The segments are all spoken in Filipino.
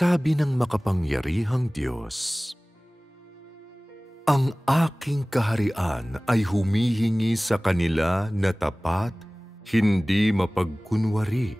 Sabi ng makapangyarihang Diyos, Ang aking kaharian ay humihingi sa kanila na tapat, hindi mapagkunwari,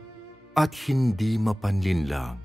at hindi mapanlinlang.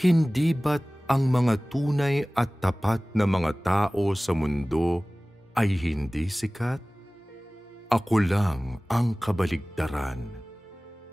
Hindi ba't ang mga tunay at tapat na mga tao sa mundo ay hindi sikat? Ako lang ang kabaligtaran.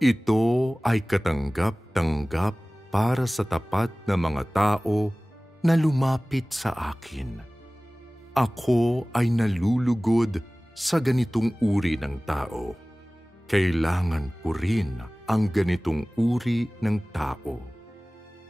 Ito ay katanggap-tanggap para sa tapat na mga tao na lumapit sa akin. Ako ay nalulugod sa ganitong uri ng tao. Kailangan ko rin ang ganitong uri ng tao.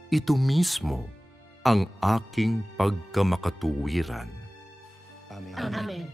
Ito mismo ang aking pagkamakatuwiran. Amen. Amen.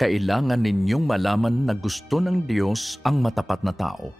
Kailangan ninyong malaman na gusto ng Diyos ang matapat na tao.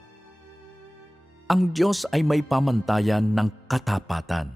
Ang Diyos ay may pamantayan ng katapatan.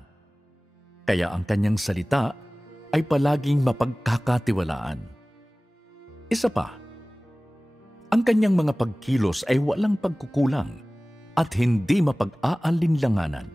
Kaya ang kanyang salita ay palaging mapagkakatiwalaan. Isa pa, ang kanyang mga pagkilos ay walang pagkukulang at hindi mapag-aalinlanganan.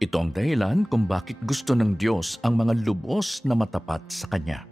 Ito ang dahilan kung bakit gusto ng Diyos ang mga lubos na matapat sa Kanya.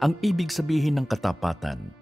Ang ibig sabihin ng katapatan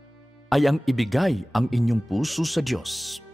ay ang ibigay ang inyong puso sa Diyos.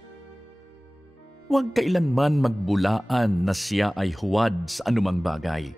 Huwag kailanman magbulaan na siya ay huwad sa anumang bagay.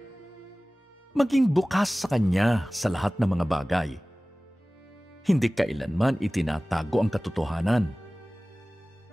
Maging bukas sa Kanya sa lahat ng mga bagay. Hindi kailanman itinatago ang katotohanan.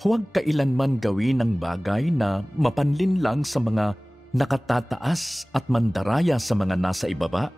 Huwag kailanman gawin ang bagay na mapanlin lang sa mga nakatataas at mandaraya sa mga nasa ibaba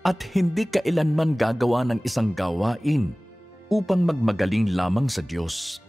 at hindi kailanman gagawa ng isang gawain upang magmagaling lamang sa Diyos.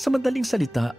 Sa madaling salita,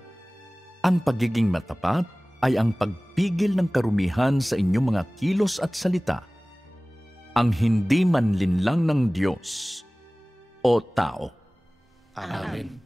ang pagiging matapat ay ang pagpigil ng karumihan sa inyong mga kilos at salita, ang hindi manlinlang ng Diyos o tao. Amen.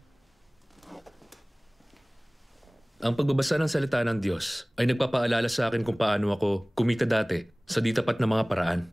Ang pagbabasa ng salita ng Diyos ay nagpapaalala sa akin kung paano ako kumita dati sa di tapat na mga paraan.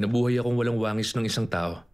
Nabuhay akong walang wangis ng isang tao.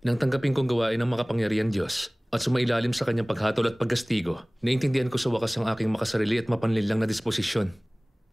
Nang tanggapin kong gawain ng makapangyarihan Diyos at sumailalim sa kanyang paghatol at paggastigo, naintindihan ko sa wakas ang aking makasarili at mapanlinlang na disposisyon.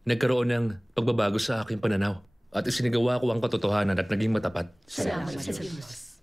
Nagkaroon ng pagbabago sa aking pananaw at isinigawa ko ang katotohanan at naging matapat. Salamat sa Diyos.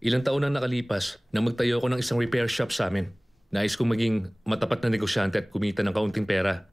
Ilang taon na nakalipas nang magtayo ako ng isang repair shop sa amin. Nais kong maging matapat na negosyante at kumita ng kaunting pera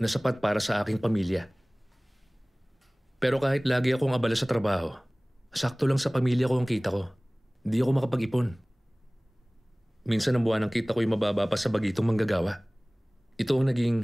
na sapat para sa aking pamilya. Pero kahit lagi akong abala sa trabaho, sakto lang sa pamilya ko ang kita ko. Hindi ako makapag-ipon. Minsan ang buwan ng kita ko'y mababa pa sa bagitong manggagawa. Ito ang naging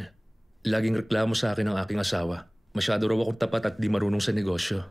laging reklamo sa akin ng aking asawa. Masyado raw akong tapat at di marunong sa negosyo.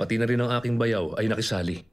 Pati na rin ang aking bayaw ay nakisali.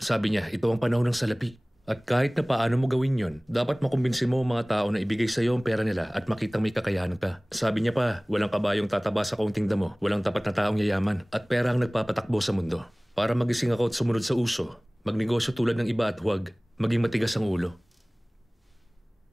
Sabi niya, ito ang panahon ng salapi. At kahit na paano mo gawin yon, dapat makumbinsin mo ang mga tao na ibigay sa iyo ang pera nila at makitang may kakayahan ka. Sabi niya pa, walang kabayong tataba sa kaunting damo, walang tapat na taong yayaman, at pera ang nagpapatakbo sa mundo. Para magising ako at sumunod sa uso, magnegosyo tulad ng iba at huwag, maging matigas ang ulo.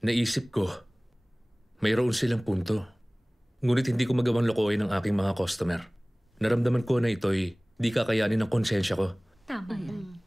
Naisip ko, mayroon silang punto. Ngunit hindi ko magawang lokohin ang aking mga customer. Naramdaman ko na ito'y di kakayanin ng konsensya ko. Tama yan.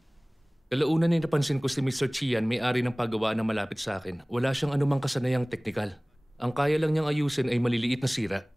Kalaunan ay napansin ko si Mr. Chian may-ari ng paggawa na malapit sa akin. Wala siyang anumang kasanayang teknikal. Ang kaya lang niyang ayusin ay maliliit na sira.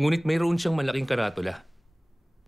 Ngunit mayroon siyang malaking karatula.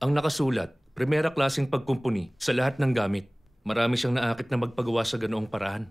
Ang nakasulat, primera klaseng pagkumpuni sa lahat ng gamit. Marami siyang naakit na magpagawa sa ganoong paraan.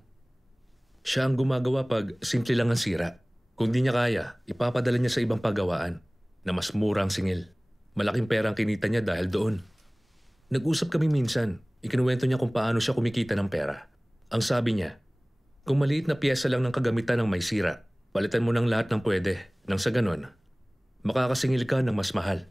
Siya ang gumagawa pag simple lang ang sira. Kung di niya kaya, ipapadala niya sa ibang paggawaan na mas mura ang singil. Malaking pera ang kinita niya dahil doon. Nag-usap kami minsan. Ikinuwento niya kung paano siya kumikita ng pera. Ang sabi niya, kung maliit na piyesa lang ng kagamitan ng may sira, palitan mo ng lahat ng pwede. Nang sa ganon, makakasingil ka ng mas mahal.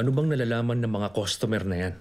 Ano bang nalalaman ng mga customer na yan?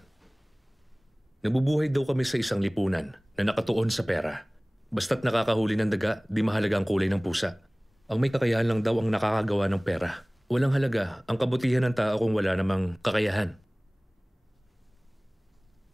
Nabubuhay daw kami sa isang lipunan na nakatuon sa pera. Basta't nakakahuli ng daga, di mahalaga ang kulay ng pusa. Ang may kakayahan lang daw ang nakakagawa ng pera. Walang halaga ang kabutihan ng tao kung wala namang kakayahan.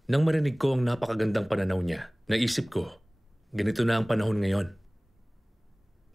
Nang marinig ko ang napakagandang pananaw niya, naisip ko, ganito na ang panahon ngayon.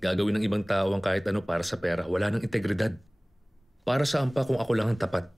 Gagawin ng ibang tao ang kahit ano para sa pera, wala ng integridad. Para saan pa kung ako lang ang tapat?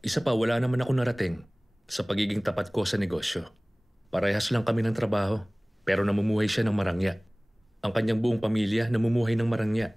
Isa pa, wala naman ako narating sa pagiging tapat ko sa negosyo. Parehas lang kami ng trabaho, pero namumuhay siya ng marangya. ang kanyang buong pamilya namumuhay ng marangya.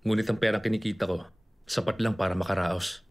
Ngunit ang perang kinikita ko, sapat lang para makaraos.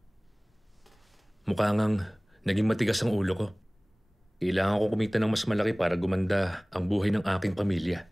Mukha ngang naging matigas ang ulo ko. Kailangan ko kumita ng mas malaki para gumanda ang buhay ng aking pamilya.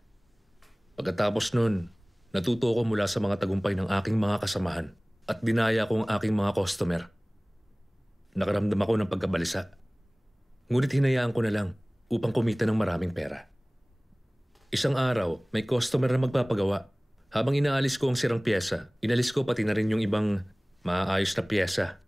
Pagkatapos nun, natuto ko mula sa mga tagumpay ng aking mga kasamahan at dinaya ko ang aking mga customer. Nakaramdam ako ng pagkabalisa. Ngunit hinayaan ko na lang upang kumita ng maraming pera. Isang araw, may customer na magpapagawa. Habang inaalis ko ang sirang pyesa, inalis ko pati na rin yung ibang maayos na pyesa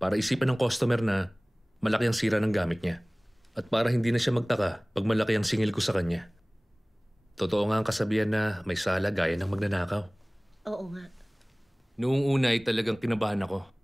para isipan ng customer na malaki ang sira ng gamit niya. At para hindi na siya magtaka pag malaki ang singil ko sa kanya. Totoo nga ang kasabihan na may sala gaya ng magnanakaw. Oo nga. Noong una ay talagang kinabahan ako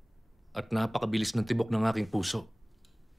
at napakabilis ng tibok ng aking puso.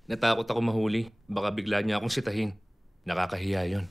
Natakot ako mahuli, baka bigla niya akong sitahin. Nakakahiya yon.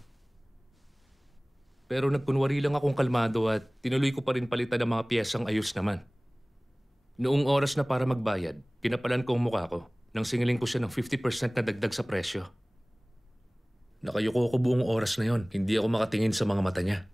Pero nagkunwari lang akong kalmado at tinuloy ko pa rin palitan ng mga piyesang ayos naman. Noong oras na para magbayad, pinapalan ko ang mukha ko nang singiling ko siya ng 50% na dagdag sa presyo. Nakayuko ko buong oras na yon, hindi ako makatingin sa mga mata niya.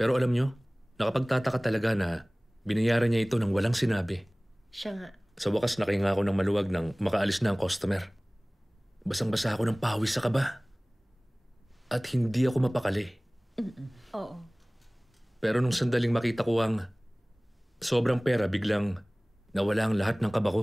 Pero alam nyo, nakapagtataka talaga na binayaran niya ito ng walang sinabi. Siya nga. Sa wakas nakahinga ako ng maluwag nang makaalis na ang customer. Basang-basa ako ng pawis sa kaba. At hindi ako mapakali. Oo. Pero nung sandaling makita ko ang sobrang pera, biglang nawala ang lahat ng kaba ko.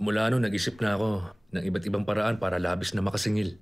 Mula noon, nag-isip na ako ng iba't ibang paraan para labis na makasingil.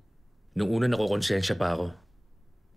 Nung una, nakokonsensya pa ako.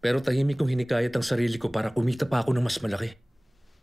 Pero tahimik kong hinikayat ang sarili ko para kumita pa ako ng mas malaki.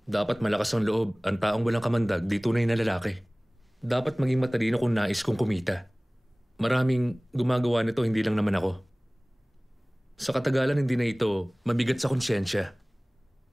Dapat malakas ang loob, ang taong walang kamandag, di tunay na lalaki. Dapat maging matalino kung nais kong kumita. Maraming gumagawa nito, hindi lang naman ako. Sa katagalan, hindi na ito mabigat sa konsyensya.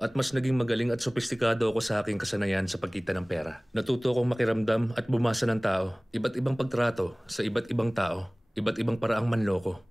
At mas naging magaling at sopistikado ako sa aking kasanayan sa pagkita ng pera. Natuto akong makiramdam at bumasa ng tao, iba't ibang pagtrato sa iba't ibang tao, iba't ibang paraang manloko.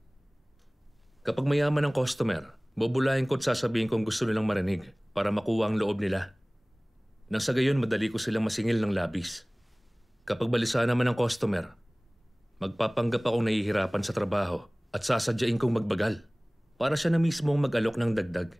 Kapag mayaman ang customer, bubulahin ko at sasabihin kong gusto nilang marinig para makuha ang loob nila. Nang sa gayon, madali ko silang masingil ng labis. Kapag balisa naman ang customer, magpapanggap akong nahihirapan sa trabaho at sasadyain kong magbagal para siya na mismo ang mag-alok ng dagdag.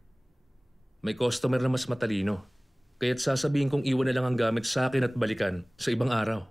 May customer na mas matalino, kaya't sasabihin kong iwan na lang ang gamit sa akin at balikan sa ibang araw.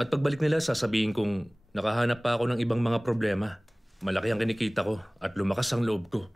At pagbalik nila, sasabihin kong nakahanap pa ako ng ibang mga problema. Malaki ang kinikita ko at lumakas ang loob ko.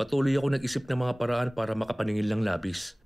Patuloy ako nag-isip ng mga paraan para makapaningil ng labis.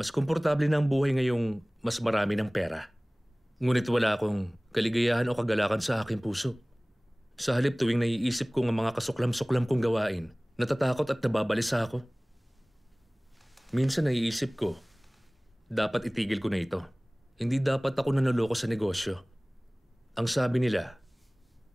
Mas komportable na ang buhay ngayong mas marami ng pera. Ngunit wala akong kaligayahan o kagalakan sa aking puso. Sa halip tuwing naiisip ko ang mga kasuklam-suklam kong gawain, natatakot at nababalisa ako. Minsan naiisip ko, dapat itigil ko na ito. Hindi dapat ako nanuloko sa negosyo. Ang sabi nila,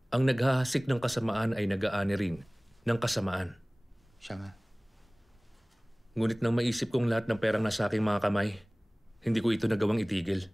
ang naghahasik ng kasamaan ay nagaani rin ng kasamaan. Siya nga. Ngunit nang maisip kong lahat ng perang nasa aking mga kamay, hindi ko ito nagawang itigil.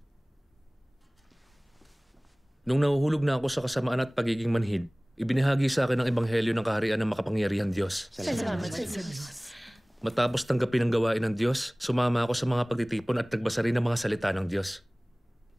Nung nahuhulog na ako sa kasamaan at pagiging manhid, ibinahagi sa akin ang ebanghelyo ng kaharian ng makapangyarihan Diyos. Salamat sa Diyos. Matapos tanggapin ang gawain ng Diyos, sumama ako sa mga pagtitipon at nagbasa rin ng mga salita ng Diyos.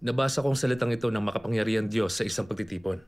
Nabasa kong salitang ito ng makapangyarihan Diyos sa isang pagtitipon.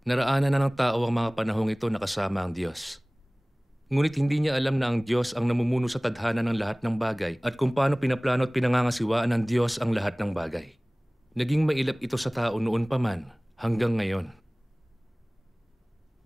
Naraanan na ng tao ang mga panahong ito na kasama ang Diyos. Ngunit hindi niya alam na ang Diyos ang namumuno sa tadhana ng lahat ng bagay at kung paano pinaplano at pinangangasiwaan ng Diyos ang lahat ng bagay. Naging mailap ito sa tao noon pa man hanggang ngayon.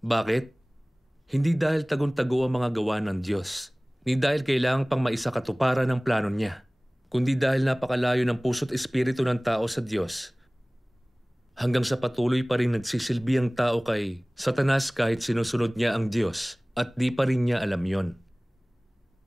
Bakit? Hindi dahil tagon-tago ang mga gawa ng Diyos, ni dahil kailangan pang maisa katuparan ng plano niya, kundi dahil napakalayo ng puso't espiritu ng tao sa Diyos. Hanggang sa patuloy pa rin nagsisilbi ang tao kay Satanas kahit sinusunod niya ang Diyos at di pa rin niya alam yon.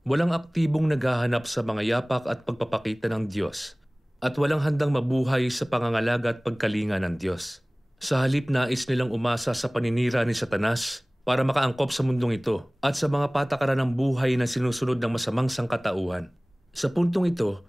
Walang aktibong naghahanap sa mga yapak at pagpapakita ng Diyos at walang handang mabuhay sa pangangalaga at pagkalinga ng Diyos. Sa halip nais nilang umasa sa paninira ni Satanas para makaangkop sa mundong ito at sa mga patakaran ng buhay na sinusunod ng masamang sangkatauhan. Sa puntong ito,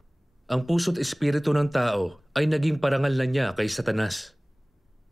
ang puso't espiritu ng tao ay naging parangal na niya kay Satanas.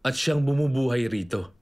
At siyang bumubuhay rito.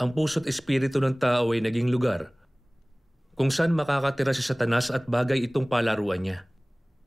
Ang puso't espiritu ng tao ay naging lugar kung saan makakatira si Satanas at bagay itong palaruan niya.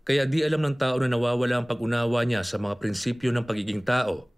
Kaya di alam ng tao na nawawala ang pag-unawa niya sa mga prinsipyo ng pagiging tao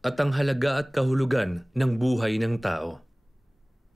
at ang halaga at kahulugan ng buhay ng tao.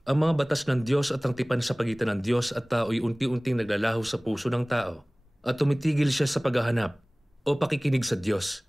Ang mga batas ng Diyos at ang tipan sa pagitan ng Diyos at tao ay unti-unting naglalaho sa puso ng tao at tumitigil siya sa paghahanap o pakikinig sa Diyos.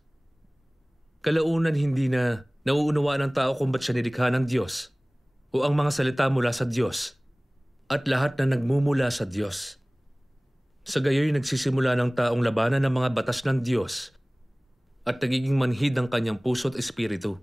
Kalaunan hindi na nauunawaan ng tao kung ba't siya nilikha ng Diyos o ang mga salita mula sa Diyos at lahat na nagmumula sa Diyos. Sa gayoy nagsisimula ng taong labanan ng mga batas ng Diyos at nagiging manhid ang kanyang puso at espiritu.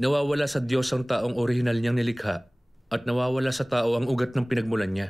Nawawala sa Diyos ang taong orihinal niyang nilikha at nawawala sa tao ang ugat ng pinagmulan niya.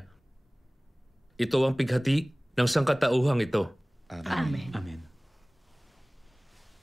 Ito ang pighati ng sangkatauhang ito. Amen. Amen.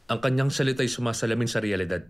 Ang kanyang salita ay sumasalamin sa realidad.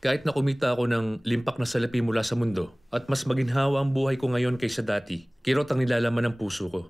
Kahit na kumita ako ng limpak na salapi mula sa mundo at mas maginhawa ang buhay ko ngayon kaysa dati, kirot ang nilalaman ng puso ko.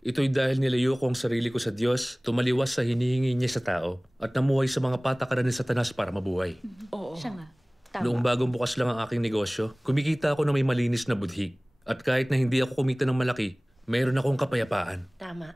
Ito'y dahil nilayo ko ang sarili ko sa Diyos, tumaliwas sa hinihingi niya sa tao, at namuhay sa mga patakaran ni Satanas para mabuhay. Oo. Siya nga. Tama. Noong bagong bukas lang ang aking negosyo, kumikita ako ng may malinis na budhi. At kahit na hindi ako kumita ng malaki, mayroon akong kapayapaan. Tama.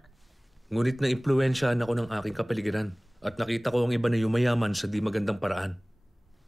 Ngunit na-impluensyahan ako ng aking kapaligiran at nakita ko ang iba na yumayaman sa di magandang paraan.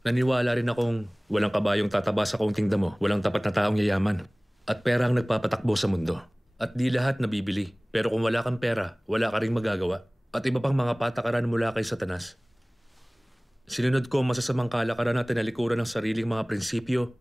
Naniwala rin akong walang kabayong tataba sa kaunting damo, walang tapat na taong yayaman. At pera ang nagpapatakbo sa mundo. At di lahat nabibili. Pero kung wala kang pera, wala ka ring magagawa. At iba pang mga patakaran mula kay Satanas. Sinunod ko ang masasamang kalakaran at tinalikuran ng sariling mga prinsipyo.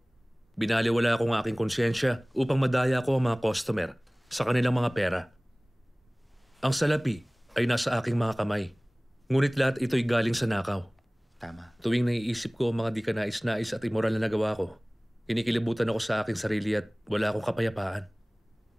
Binaliwala ko ang aking konsyensya upang madaya ko ang mga customer sa kanilang mga pera. Ang salapi ay nasa aking mga kamay. Ngunit lahat ito'y galing sa nakaw. Tama. Tuwing naiisip ko ang mga di ka nais-nais at immoral na nagawa ko, kinikilibutan ako sa aking sarili at wala akong kapayapaan.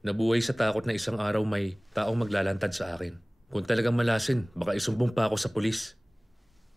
Nabuhay sa takot na isang araw may taong maglalantad sa akin. Kung talagang malasin, baka isumbong pa ako sa pulis.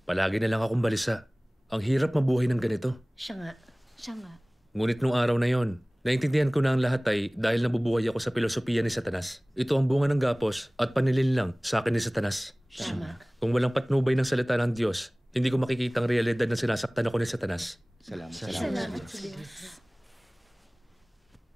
Palagi na lang akong balisa. Ang hirap mabuhay ng ganito. Siya nga. Siya nga. Ngunit nung araw na yon, naintindihan ko na ang lahat ay dahil nabubuhay ako sa filosofiya ni Satanas. Ito ang bunga ng gapos at panilin lang sa akin ni Satanas. Tama. Kung walang patnubay ng salita ng Diyos, hindi ko makikita ang realidad na sinasaktan ako ni Satanas. Salamat. Salamat. Salamat sa Diyos.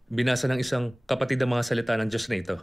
Binasa ng isang kapatid ang mga salita ng Diyos na ito.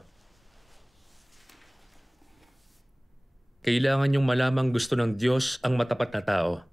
Kailangan niyong malamang gusto ng Diyos ang matapat na tao.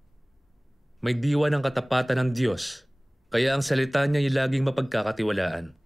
May diwa ng katapatan ng Diyos, kaya ang salita niya ay laging mapagkakatiwalaan.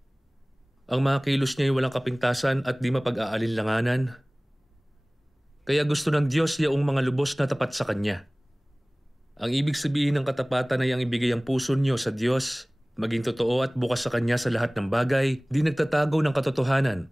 Ang mga kilos niya ay walang kapintasan at di mapag-aalinlanganan. Kaya gusto ng Diyos yaong mga lubos na tapat sa Kanya. Ang ibig sabihin ng katapatan ay ang ibigay ang puso niyo sa Diyos, maging totoo at bukas sa Kanya sa lahat ng bagay, di nagtatago ng katotohanan,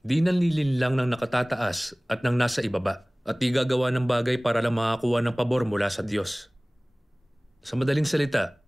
di nanlilin lang ng nakatataas at ng nasa ibaba, at di gagawa ng bagay para lang makakuha ng pabor mula sa Diyos. Sa madaling salita,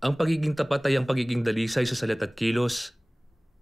ang pagiging tapat ay ang pagiging dalisay sa salit at kilos,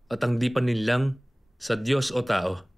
at ang di panlinlang sa Diyos o tao.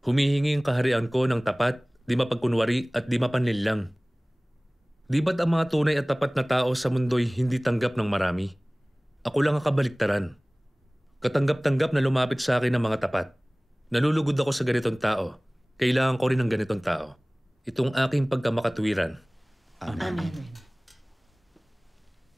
Humihingi ang kaharian ko ng tapat, di mapagkunwari at di mapanlinlang. Di ba't ang mga tunay at tapat na tao sa mundo'y hindi tanggap ng marami? Ako lang ang kabaliktaran. Katanggap-tanggap na lumapit sa akin ng mga tapat. Nalulugod ako sa ganitong tao. Kailangan ko rin ng ganitong tao. Itong aking pagkamakatuwiran. Amen.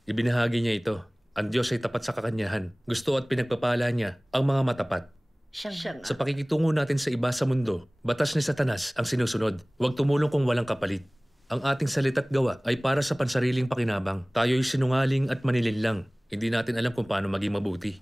Ibinahagi niya ito. Ang Diyos ay tapat sa kakanyahan. Gusto at pinagpapala niya ang mga matapat. Siya, nga. Sa pakikitungo natin sa iba sa mundo, batas ni Satanas ang sinusunod. Huwag tumulong kung walang kapalit. Ang ating salita't gawa ay para sa pansariling pakinabang. Tayo'y sinungaling at manilinlang. Hindi natin alam kung paano maging mabuti.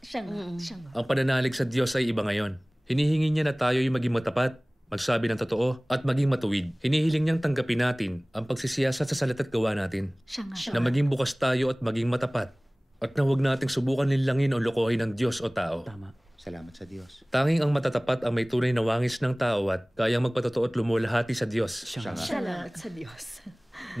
Siya nga. Siya nga. Ang pananalig sa Diyos ay iba ngayon. Hinihingi niya na tayo'y maging matapat, magsabi ng totoo, at maging matuwid. Hinihiling niyang tanggapin natin ang pagsisiyasat sa salita't gawa natin. Siya nga. Na maging bukas tayo at maging matapat. At na huwag nating subukan linlangin o lokohin ng Diyos o tao. Tama. Salamat sa Diyos. Tanging ang matatapat ang may tunay na wangis ng tao at kayang magpatotoo at lumulahati sa Diyos. Siya nga. Salamat sa Diyos.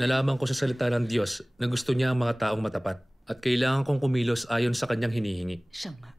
Nalaman ko sa salita ng Diyos na gusto niya ang mga taong matapat at kailangan kong kumilos ayon sa kanyang hinihingi. Siya nga.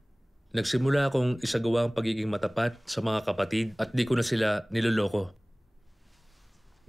Nagsimula akong isagawa ang pagiging matapat sa mga kapatid at di ko na sila niloloko.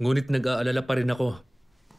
Ngunit nag-aalala pa rin ako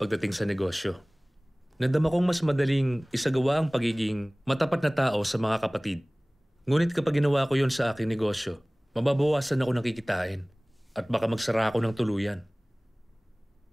pagdating sa negosyo. Nadama kong mas madaling isagawa ang pagiging matapat na tao sa mga kapatid. Ngunit kapag ginawa ko yon sa aking negosyo, mababawasan ako ng kikitain at baka magsara ako ng tuluyan.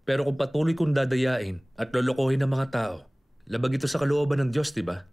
Pero kung patuloy kong dadayain at lolokohin ng mga tao, labag ito sa kalooban ng Diyos, di ba?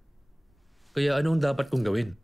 Kaya anong dapat kong gawin?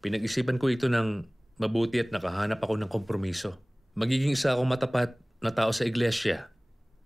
Pinag-isipan ko ito ng mabuti at nakahanap ako ng kompromiso. Magiging isa akong matapat na tao sa iglesia.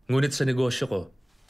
Ngunit sa negosyo ko,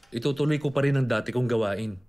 itutuloy ko pa rin ang dati kong gawain.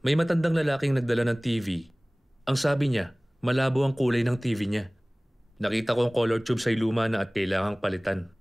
May matandang lalaking nagdala ng TV. Ang sabi niya, malabo ang kulay ng TV niya. Nakita ko ang color tube sa luma na at kailangang palitan.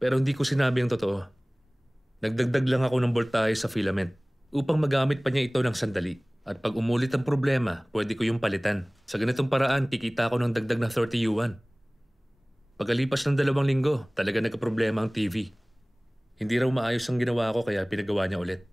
Pero hindi ko sinabi ang totoo. Nagdagdag lang ako ng voltahe sa filament upang magamit pa niya ito ng sandali. At pag umulit ang problema, pwede ko yung palitan. Sa ganitong paraan, kikita ako ng dagdag na 30 yuan. Pagkalipas ng dalawang linggo, talaga nagka-problema ang TV. Hindi raw maayos ang ginawa ko kaya pinagawa niya ulit.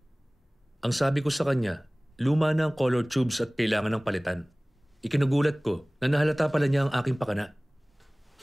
Ang sabi ko sa kanya, luma na ang color tubes at kailangan ng palitan. Ikinagulat ko na nahalata pala niya ang aking pakana.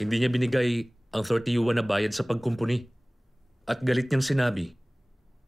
Hindi niya binigay ang 30 yuan na bayad sa pagkumpuni. At galit niyang sinabi,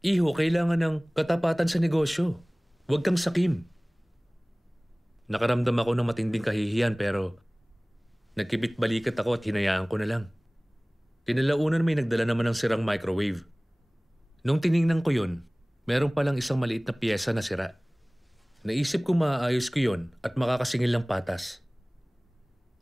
Iho, kailangan ng katapatan sa negosyo. Huwag kang sakim. Nakaramdam ako ng matinding kahihiyan pero nagkibit balikat ako at hinayaan ko na lang. Kinalaunan may nagdala naman ng sirang microwave. Nung tiningnan ko yun, meron palang isang maliit na pyesa na sira. Naisip ko maaayos ko yun at makakasingil ng patas.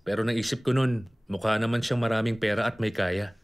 Pero naisip ko nun, mukha naman siyang maraming pera at may kaya.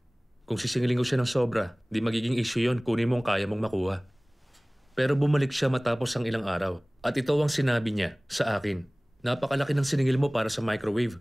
Kung sisingilin ko siya ng sobra, di magiging issue yun kunin mong kaya mong makuha. Pero bumalik siya matapos ang ilang araw. At ito ang sinabi niya sa akin. Napakalaki ng siningil mo para sa microwave.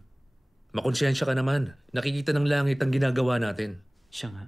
Makonsyensya ka naman. Nakikita ng langit ang ginagawa natin. Siya nga.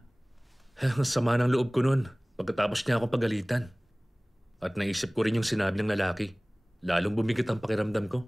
Ang sama ng loob ko nun pagkatapos niya akong pagalitan. At naisip ko rin yung sinabi ng lalaki. Lalong bumigat ang pakiramdam ko.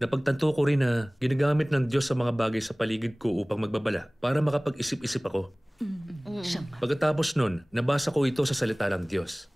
Napagtanto ko rin na ginagamit ng Diyos sa mga bagay sa paligid ko upang magbabala para makapag-isip-isip ako. Nga. Pagkatapos nun, nabasa ko ito sa salita ng Diyos.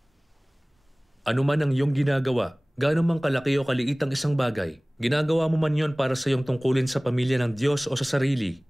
Ano man ang iyong ginagawa, gaano mang kalaki o kaliit ang isang bagay, ginagawa mo man yon para sa iyong tungkulin sa pamilya ng Diyos o sa sarili,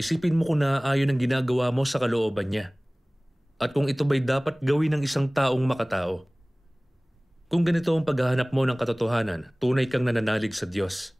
isipin mo kung naaayon ang ginagawa mo sa kalooban niya. At kung ito ba'y dapat gawin ng isang taong makatao. Kung ganito ang paghahanap mo ng katotohanan, tunay kang nananalig sa Diyos.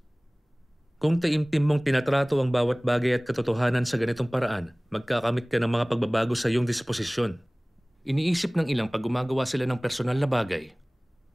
Kung taimtim mong tinatrato ang bawat bagay at katotohanan sa ganitong paraan, magkakamit ka ng mga pagbabago sa iyong disposisyon. Iniisip ng ilang pag gumagawa sila ng personal na bagay,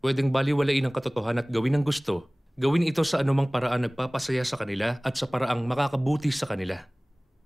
pwedeng baliwalain ang katotohanan at gawin ang gusto, gawin ito sa anumang paraan nagpapasaya sa kanila at sa paraang makakabuti sa kanila.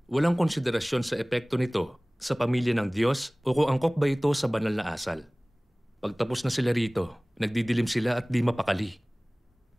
Walang konsiderasyon sa epekto nito sa pamilya ng Diyos o kung angkop ba ito sa banal na asal. Pagtapos na sila rito, nagdidilim sila at di mapakali.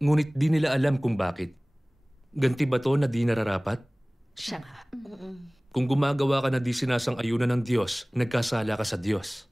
Ngunit di nila alam kung bakit. Ganti ba to na di nararapat? Siya nga. Kung gumagawa ka na di sinasang-ayunan ng Diyos, nagkasala ka sa Diyos.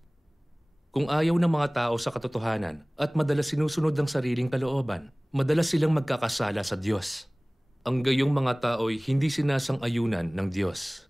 Kung ayaw ng mga tao sa katotohanan at madalas sinusunod ng sariling kalooban, madalas silang magkakasala sa Diyos. Ang gayong mga tao'y hindi sinasang-ayunan ng Diyos.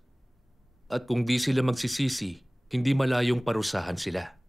At kung di sila magsisisi, hindi malayong parusahan sila.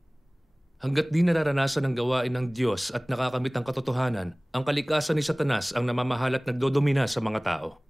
Hanggat di nararanasan ang gawain ng Diyos at nakakamit ang katotohanan, ang kalikasan ni Satanas ang namamahal at nagdodomina sa mga tao.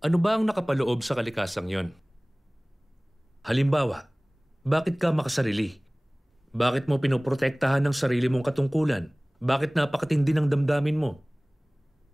Ano ba ang nakapaloob sa kalikasang yon? Halimbawa, bakit ka makasarili? Bakit mo pinoprotektahan ng sarili mong katungkulan? Bakit napakatindi ng damdamin mo?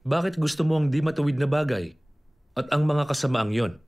Bakit gusto mo ang di matuwid na bagay? At ang mga kasamaang yon?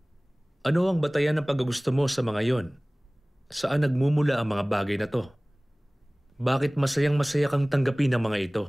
Ano ang batayan ng paggusto mo sa mga yon? Saan nagmumula ang mga bagay na to? Bakit masayang masaya kang tanggapin ang mga ito?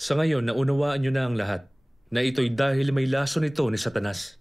Sa ngayon, naunawaan nyo na ang lahat na ito'y dahil may laso nito ni Satanas.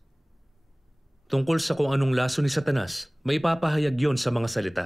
Tungkol sa kung anong laso ni Satanas, may papahayag yon sa mga salita.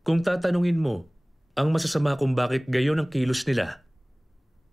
Kung tatanungin mo, ang masasama kung bakit gayon ang kilos nila,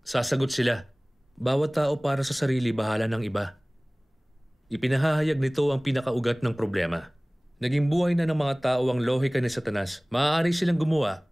sasagot sila, bawat tao para sa sarili bahala ng iba. Ipinahahayag nito ang pinakaugat ng problema. Naging buhay na ng mga tao ang lohika ni Satanas. Maaari silang gumawa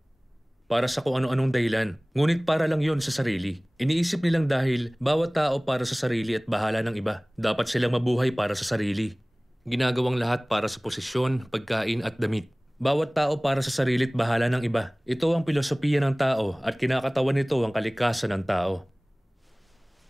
para sa kung ano-anong dahilan. Ngunit para lang yon sa sarili. Iniisip nilang dahil bawat tao para sa sarili at bahala ng iba. Dapat silang mabuhay para sa sarili. Ginagawang lahat para sa posisyon, pagkain at damit. Bawat tao para sa sarili at bahala ng iba. Ito ang filosofiya ng tao at kinakatawan nito ang kalikasan ng tao.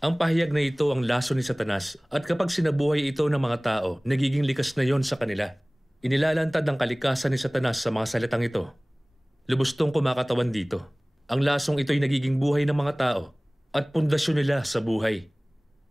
Ang pahayag na ito ang laso ni Satanas at kapag sinabuhay ito ng mga tao, nagiging likas na yon sa kanila. Inilalantad ang kalikasan ni Satanas sa mga salitang ito. Lubustong kumakatawan dito. Ang lasong ito'y nagiging buhay ng mga tao at pundasyon nila sa buhay.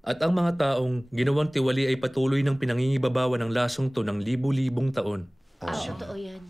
At ang mga taong ginawang tiwali ay patuloy ng pinangingibabawa ng lasong to ng libu-libong taon. Ah, totoo yan.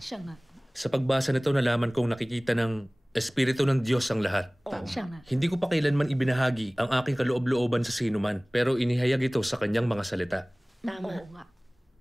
Siya nga. Sa pagbasa nito nalaman kong nakikita ng Espiritu ng Diyos ang lahat. Siya nga. Hindi ko pa kailanman ibinahagi ang aking kaloob-looban sa sino man, pero inihayag ito sa kanyang mga salita. Tama. Oo nga.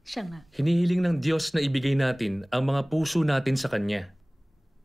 Siya nga. Hinihiling ng Diyos na ibigay natin ang mga puso natin sa Kanya.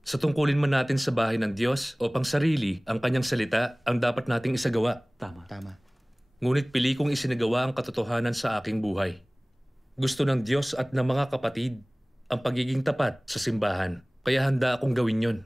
Sa tungkulin man natin sa bahay ng Diyos o pang sarili, ang Kanyang salita ang dapat nating isagawa. Tama. Ngunit pili kong isinagawa ang katotohanan sa aking buhay. Gusto ng Diyos at ng mga kapatid ang pagiging tapat sa simbahan, kaya handa akong gawin yon.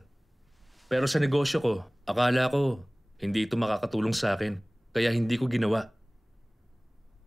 Pero sa negosyo ko, akala ko hindi ito makakatulong sa akin, kaya hindi ko ginawa.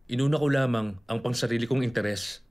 Inuna ko lamang ang pangsarili kong interes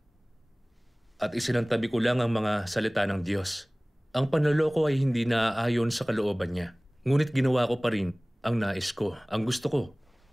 at isinantabi ko lang ang mga salita ng Diyos. Ang panloloko ay hindi naaayon sa kalooban niya. Ngunit ginawa ko pa rin ang nais ko, ang gusto ko,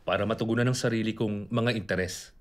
para matugunan ang sarili kong mga interes.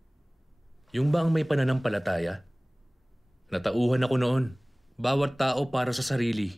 Yung ba ang may pananampalataya? Natauhan ako noon. Bawat tao para sa sarili.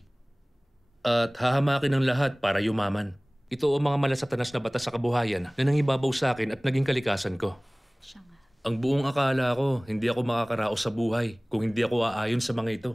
At hahamakin ang lahat para yumaman. Ito ang mga malasatanas na batas sa kabuhayan na nangibabaw sa akin at naging kalikasan ko. Siya nga. Ang buong akala ko, hindi ako makakaraos sa buhay kung hindi ako aayon sa mga ito.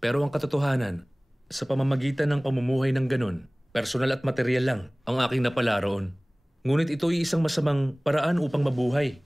Pero ang katotohanan, sa pamamagitan ng pamumuhay ng ganun, personal at material lang ang aking napalaroon. Ngunit ito ay isang masamang paraan upang mabuhay.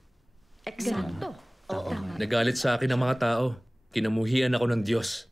Eksakto. Oo. Nagalit sa akin ang mga tao. Kinamuhian ako ng Diyos.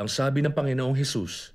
Ang sabi ng Panginoong Hesus,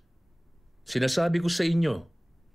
Sinasabi ko sa inyo,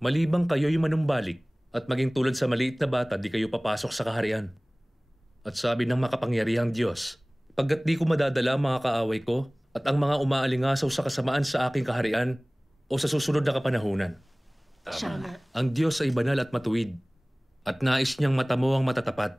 malibang kayo'y manumbalik at maging tulad sa maliit na bata, di kayo papasok sa kaharian. At sabi ng makapangyarihang Diyos, pagkat di ko madadala ang mga kaaway ko at ang mga umaalingasaw sa kasamaan sa aking kaharian o sa susunod na kapanahunan. Siya nga. Ang Diyos ay banal at matuwid, at nais niyang matamo ang matatapat,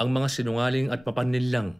ang mga sinungaling at mapanlinlang.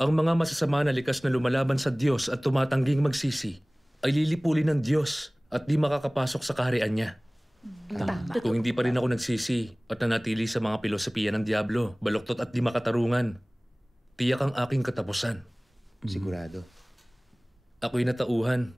Ang mga masasama na likas na lumalaban sa Diyos at tumatangging magsisi, ay lilipulin ng Diyos at di makakapasok sa kaharian niya. Tama. Kung hindi pa rin ako nagsisi at nanatili sa mga pilosopiya ng Diablo, baluktot at di makatarungan, tiyak ang aking katapusan. Sigurado. Ako'y natauhan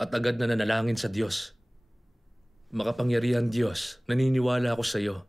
at agad na nanalangin sa Diyos. Makapangyarihan Diyos, naniniwala ako sa iyo.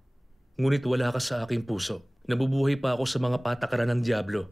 Ngunit wala ka sa aking puso. Nabubuhay pa ako sa mga patakaran ng Diablo.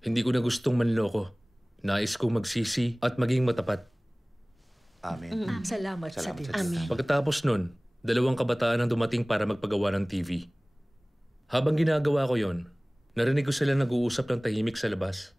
Hindi ko na gustong manloko. Nais kong magsisi at maging matapat. Amen. Salamat, sa Salamat sa Diyos. Amen. Pagkatapos nun, dalawang kabataan ang dumating para magpagawa ng TV. Habang ginagawa ko yon, narinig ko sila nag-uusap ng tahimik sa labas.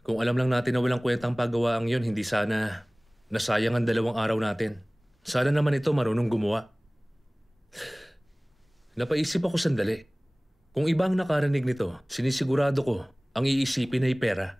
Kung alam lang natin na walang kwentang paggawaang yon, hindi sana nasayang ang dalawang araw natin. Sana naman ito marunong gumawa. Napaisip ako sandali. Kung iba ang nakarinig nito, sinisigurado ko ang iisipin ay pera.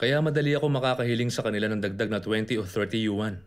Kaya madali ako makakahiling sa kanila ng dagdag na 20 o 30 yuan.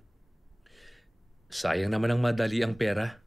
Sayang naman ang madali ang pera.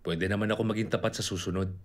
Pwede naman ako maging tapat sa susunod.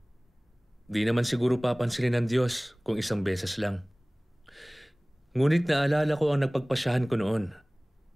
Di naman siguro papansinin ng Diyos kung isang beses lang. Ngunit naalala ko ang nagpagpasyahan ko noon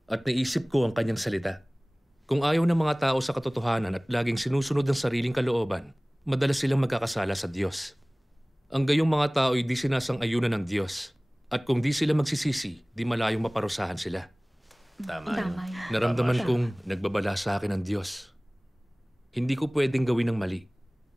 at naisip ko ang kanyang salita. Kung ayaw ng mga tao sa katotohanan at laging sinusunod ang sariling kalooban, madalas silang magkakasala sa Diyos. Ang gayong mga tao ay di sinasang-ayunan ng Diyos. At kung di sila magsisisi, di malayong maparusahan sila. Tama yan. Naramdaman kong nagbabala sa akin ng Diyos. Hindi ko pwedeng gawin ng mali.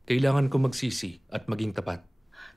Kailangan ko magsisi at maging tapat.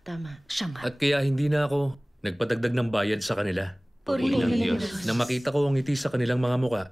Tama. Siya nga. At kaya hindi na ako nagpadagdag ng bayad sa kanila. Purihin ng ng Diyos. Diyos. Nang makita ko ang ngiti sa kanilang mga muka,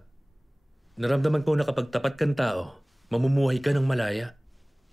naramdaman ko na kapag tapat kang tao, mamumuhay ka ng malaya.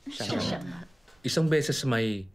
Siya nga. Isang beses may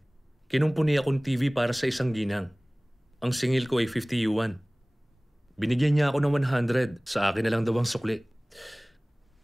kinumpuni akong TV para sa isang ginang. Ang singil ko ay 50 yuan. Binigyan niya ako ng 100, sa akin na lang daw ang sukli.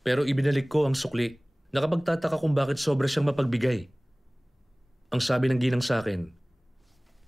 Pero ibinalik ko ang sukli. Nakapagtataka kung bakit sobra siyang mapagbigay. Ang sabi ng ginang sa akin,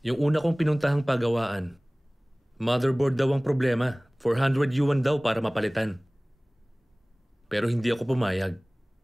yung una kong pinuntahang pagawaan, motherboard daw ang problema, 400 yuan daw para mapalitan. Pero hindi ako pumayag.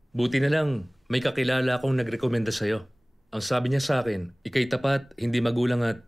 Buti na lang, may kakilala akong nagrekomenda sa'yo. Ang sabi niya sa akin, ikay tapat, hindi magulang at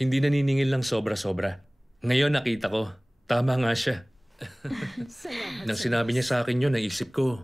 hindi naniningil lang sobra-sobra. Ngayon nakita ko, tama nga siya. Salamat Nang sinabi niya sa akin yun, naisip ko,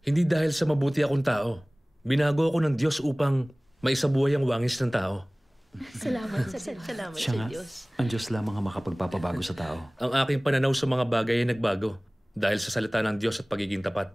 hindi dahil sa mabuti akong tao. Binago ako ng Diyos upang maisabuhay ang wangis ng tao. Salamat sa Diyos. Salamat Siya sa nga, Diyos. ang Diyos lamang ang makapagpapabago sa tao. Ang aking pananaw sa mga bagay ay nagbago dahil sa salita ng Diyos at pagiging tapat.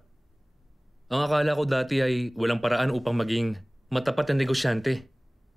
Ang akala ko dati ay walang paraan upang maging matapat na negosyante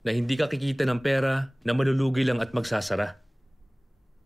na hindi ka kikita ng pera na malulugi lang at magsasara.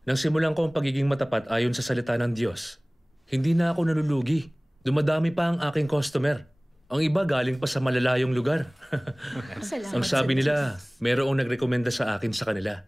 Nang simulan ko ang pagiging matapat ayon sa salita ng Diyos, hindi na ako nalulugi. Dumadami pa ang aking customer. Ang iba galing pa sa malalayong lugar. Ang sabi nila, mayroong nagrekomenda sa akin sa kanila.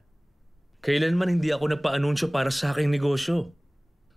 Kailanman hindi ako nagpa-anunsyo para sa aking negosyo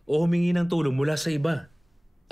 o humingi ng tulong mula sa iba.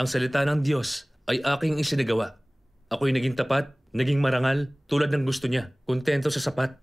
Ang salita ng Diyos ay aking isinagawa. Ako'y naging tapat, naging marangal, tulad ng gusto niya, kontento sa sapat.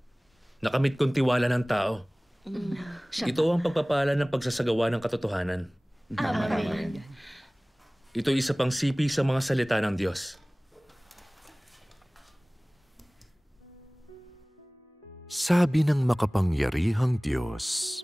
Nakamit kong tiwala ng tao. Ito ang pagpapala ng pagsasagawa ng katotohanan. Amen. Ito isa pang sipi sa mga salita ng Diyos. Sabi ng makapangyarihang Diyos,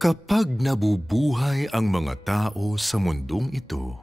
Kapag nabubuhay ang mga tao sa mundong ito,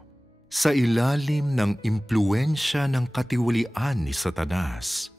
sa ilalim ng impluensya ng katiwalian ni Satanas,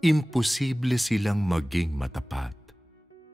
imposible silang maging matapat.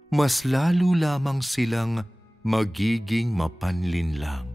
Mas lalo lamang silang magiging mapanlinlang.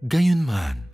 Gayunman,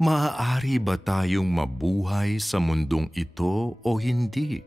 maaari ba tayong mabuhay sa mundong ito o hindi?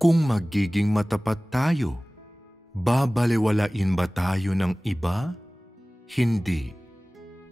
Kung magiging matapat tayo, babaliwalain ba tayo ng iba? Hindi.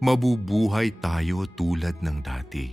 Mabubuhay tayo tulad ng dati.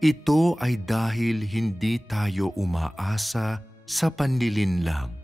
Ito ay dahil hindi tayo umaasa sa panlilinlang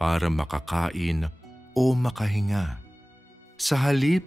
para makakain o makahinga. Sa halip,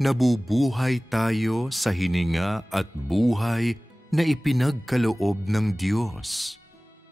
nabubuhay tayo sa hininga at buhay na ipinagkaloob ng Diyos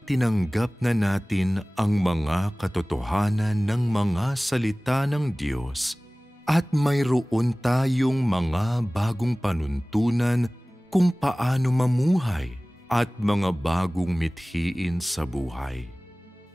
tinanggap na natin ang mga katotohanan ng mga salita ng Diyos at mayroon tayong mga bagong panuntunan kung paano mamuhay at mga bagong mithiin sa buhay.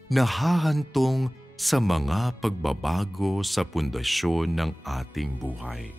Nahahantong sa mga pagbabago sa pundasyon ng ating buhay.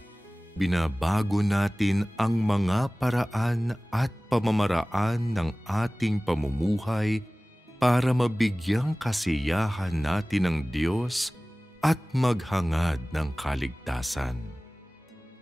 Binabago natin ang mga paraan at pamamaraan ng ating pamumuhay para mabigyang kasiyahan natin ng Diyos at maghangad ng kaligtasan.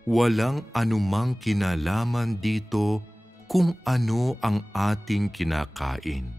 Walang anumang kinalaman dito kung ano ang ating kinakain,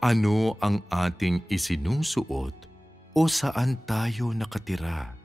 ano ang ating isinusuot o saan tayo nakatira.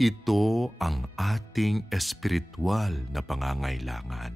Ito ang ating espiritual na pangangailangan.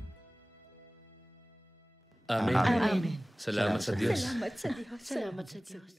Amen. Amen. Salamat sa Diyos. Salamat sa Diyos. Salamat sa Diyos.